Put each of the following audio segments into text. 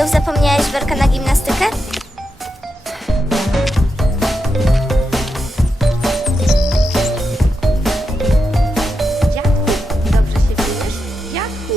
Znów zapomniałeś werka na gimnastykę? Dziadku, dobrze się czujesz? Dziadku.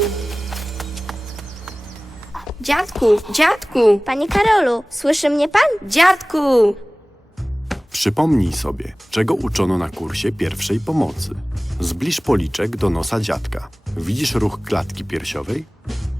Dziadku, dziadku, Panie Karolu, słyszy mnie pan? dziadku. Przypomnij sobie, czego uczono na kursie pierwszej pomocy. Zbliż policzek do nosa dziadka. Widzisz ruch klatki piersiowej?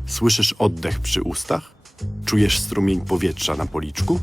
Słyszysz oddech przy ustach? Czujesz strumień powietrza na policzku?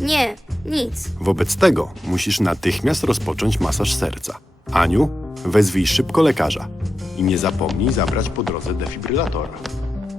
Nie, nic. Wobec tego musisz natychmiast rozpocząć masaż serca. Aniu, wezwij szybko lekarza i nie zapomnij zabrać po drodze defibrylatora.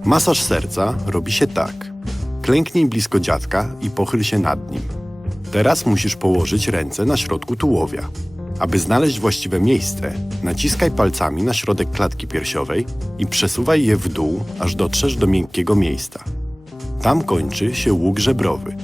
Masaż serca robi się tak. Klęknij blisko dziadka i pochyl się nad nim. Teraz musisz położyć ręce na środku tułowia. Aby znaleźć właściwe miejsce, naciskaj palcami na środek klatki piersiowej i przesuwaj je w dół, aż dotrzesz do miękkiego miejsca. Tam kończy się łuk żebrowy.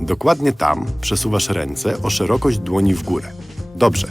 Dokładnie tam przesuwasz ręce o szerokość dłoni w górę. Dobrze.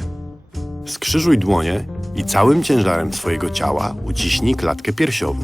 Skrzyżuj dłonie i całym ciężarem swojego ciała uciśnij klatkę piersiową.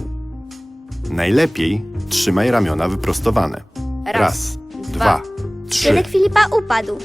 Najlepiej trzymaj ramiona wyprostowane. Raz, dwa, trzy. Dziadek Filipa upadł.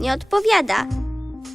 Nie odpowiada.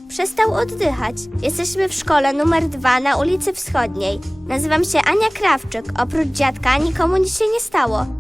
Przestał oddychać. Jesteśmy w szkole numer dwa na ulicy Wschodniej. Nazywam się Ania Krawczyk. Oprócz dziadka nikomu nic się nie stało.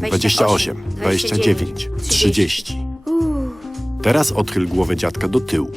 28, 29, 30. Teraz odchyl głowę dziadka do tyłu,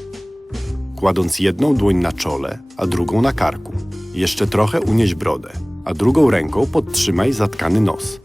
kładąc jedną dłoń na czole, a drugą na karku. Jeszcze trochę unieś brodę, a drugą ręką podtrzymaj zatkany nos.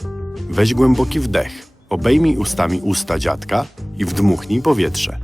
Weź głęboki wdech, obejmij ustami usta dziadka i wdmuchnij powietrze.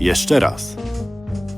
Jeszcze raz.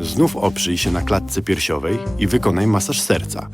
Znów oprzyj się na klatce piersiowej i wykonaj masaż serca.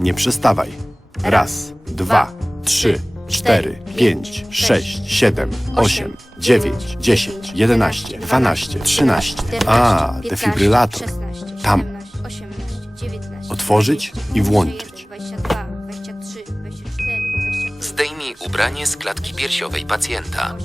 Nie przestawaj. Raz, dwa, trzy, cztery, pięć, sześć, siedem, osiem, dziewięć, dziesięć, jedenaście, dwanaście, trzynaście. A, defibrylator. Tam. Otworzyć i włączyć. Zdejmij ubranie z klatki piersiowej pacjenta.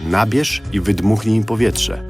Nabierz i wydmuchnij powietrze.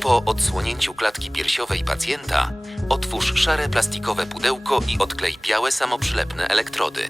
Po odsłonięciu klatki piersiowej pacjenta otwórz szare plastikowe pudełko i odklej białe samoprzylepne elektrody.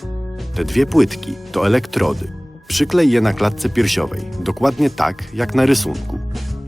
Te dwie płytki to elektrody. Przyklej je na klatce piersiowej, dokładnie tak jak na rysunku.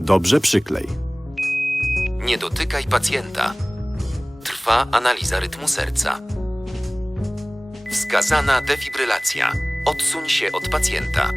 Dobrze przyklej. Nie dotykaj pacjenta. Trwa analiza rytmu serca. Wskazana defibrylacja. Odsuń się od pacjenta.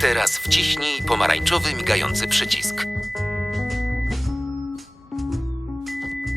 Teraz wciśnij pomarańczowy migający przycisk.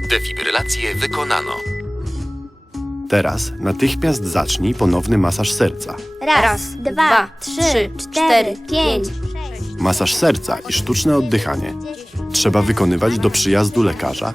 Defibrylację wykonano. Teraz natychmiast zacznij ponowny masaż serca. Raz, dwa, trzy, cztery, pięć. Masaż serca i sztuczne oddychanie trzeba wykonywać do przyjazdu lekarza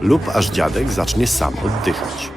lub aż dziadek zacznie sam oddychać.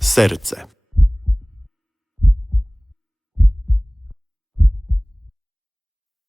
Serce.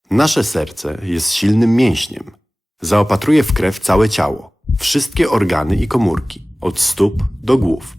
Nasze serce jest silnym mięśniem. Zaopatruje w krew całe ciało, wszystkie organy i komórki, od stóp do głów.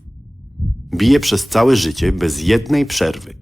Bije przez całe życie bez jednej przerwy.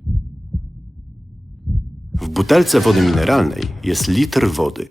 W butelce wody mineralnej jest litr wody.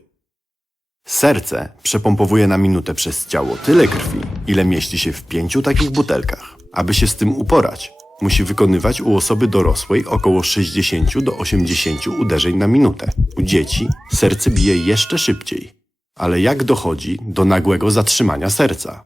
Serce przepompowuje na minutę przez ciało tyle krwi, ile mieści się w pięciu takich butelkach. Aby się z tym uporać, musi wykonywać u osoby dorosłej około 60 do 80 uderzeń na minutę. U dzieci serce bije jeszcze szybciej. Ale jak dochodzi do nagłego zatrzymania serca?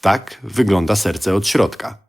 Tak wygląda serce od środka.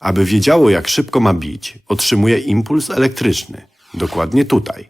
Aby wiedziało, jak szybko ma bić, otrzymuje impuls elektryczny. Dokładnie tutaj.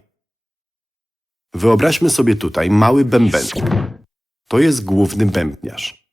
Wyobraźmy sobie tutaj mały bębenek. To jest główny bębniarz.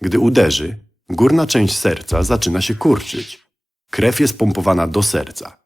Gdy uderzy, górna część serca zaczyna się kurczyć. Krew jest pompowana do serca.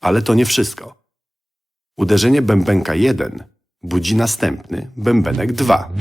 Ale to nie wszystko. Uderzenie bębenka 1 budzi następny bębenek 2.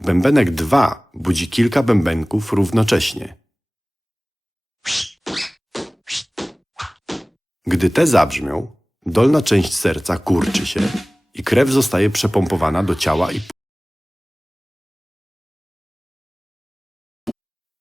Bębenek 2 budzi kilka bębenków równocześnie. Gdy te zabrzmią, dolna część serca kurczy się i krew zostaje przepompowana do ciała i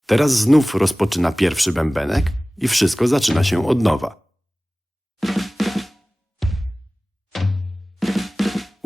Teraz znów rozpoczyna pierwszy bębenek i wszystko zaczyna się od nowa.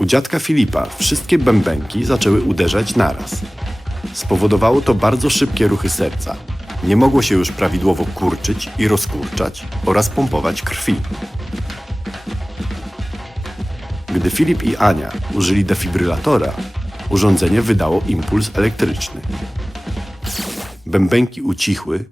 U dziadka Filipa wszystkie bębenki zaczęły uderzać naraz. Spowodowało to bardzo szybkie ruchy serca. Nie mogło się już prawidłowo kurczyć i rozkurczać oraz pompować krwi. Gdy Filip i Ania użyli defibrylatora, urządzenie wydało impuls elektryczny. Bębenki ucichły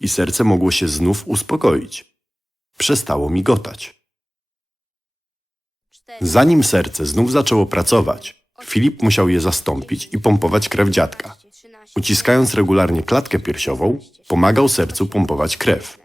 i serce mogło się znów uspokoić. Przestało migotać. Zanim serce znów zaczęło pracować, Filip musiał je zastąpić i pompować krew dziadka. Uciskając regularnie klatkę piersiową, pomagał sercu pompować krew,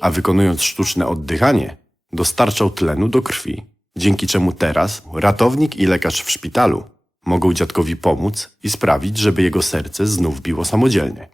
a wykonując sztuczne oddychanie, dostarczał tlenu do krwi, dzięki czemu teraz ratownik i lekarz w szpitalu mogą dziadkowi pomóc i sprawić, żeby jego serce znów biło samodzielnie.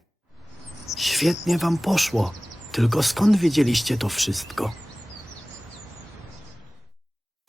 Świetnie wam poszło. Tylko skąd wiedzieliście to wszystko?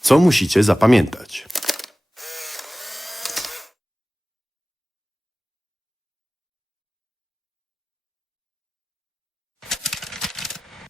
Co musicie zapamiętać?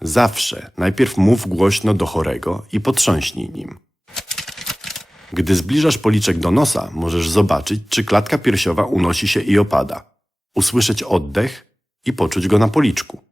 Zawsze najpierw mów głośno do chorego i potrząśnij nim. Gdy zbliżasz policzek do nosa, możesz zobaczyć, czy klatka piersiowa unosi się i opada, usłyszeć oddech i poczuć go na policzku.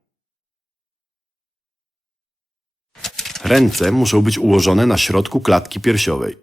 Ręce muszą być ułożone na środku klatki piersiowej.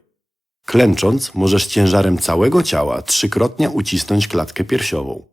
Klęcząc, możesz ciężarem całego ciała trzykrotnie ucisnąć klatkę piersiową.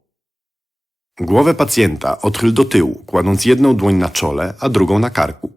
Głowę pacjenta odchyl do tyłu, kładąc jedną dłoń na czole, a drugą na karku.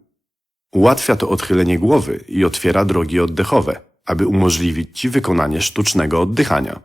Ułatwia to odchylenie głowy i otwiera drogi oddechowe, aby umożliwić Ci wykonanie sztucznego oddychania.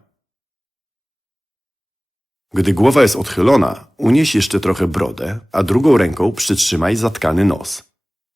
Gdy głowa jest odchylona, unieś jeszcze trochę brodę, a drugą ręką przytrzymaj zatkany nos.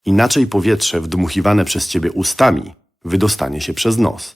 Inaczej powietrze wdmuchiwane przez Ciebie ustami wydostanie się przez nos.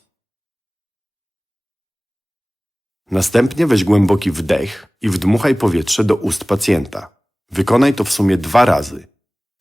Następnie weź głęboki wdech i wdmuchaj powietrze do ust pacjenta. Wykonaj to w sumie dwa razy,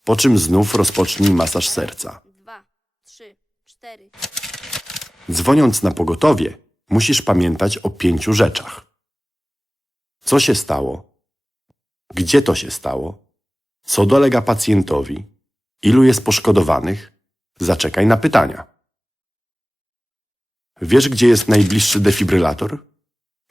po czym znów rozpocznij masaż serca. Dwa, trzy, cztery. Dzwoniąc na pogotowie, musisz pamiętać o pięciu rzeczach. Co się stało? Gdzie to się stało? Co dolega pacjentowi? Ilu jest poszkodowanych? Zaczekaj na pytania. Wiesz, gdzie jest najbliższy defibrylator?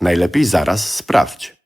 Najlepiej zaraz sprawdź.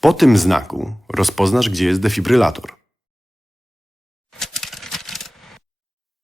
Po tym znaku rozpoznasz, gdzie jest defibrylator.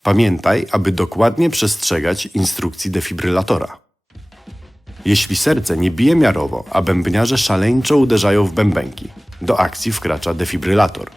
Pamiętaj, aby dokładnie przestrzegać instrukcji defibrylatora. Jeśli serce nie bije miarowo, a bębniarze szaleńczo uderzają w bębenki, do akcji wkracza defibrylator.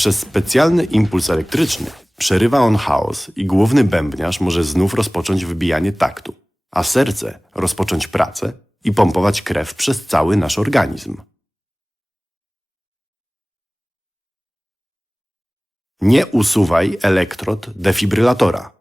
Przez specjalny impuls elektryczny przerywa on chaos i główny bębniarz może znów rozpocząć wybijanie taktu, a serce rozpocząć pracę i pompować krew przez cały nasz organizm. Nie usuwaj elektrod defibrylatora.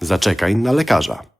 Zaczekaj na lekarza.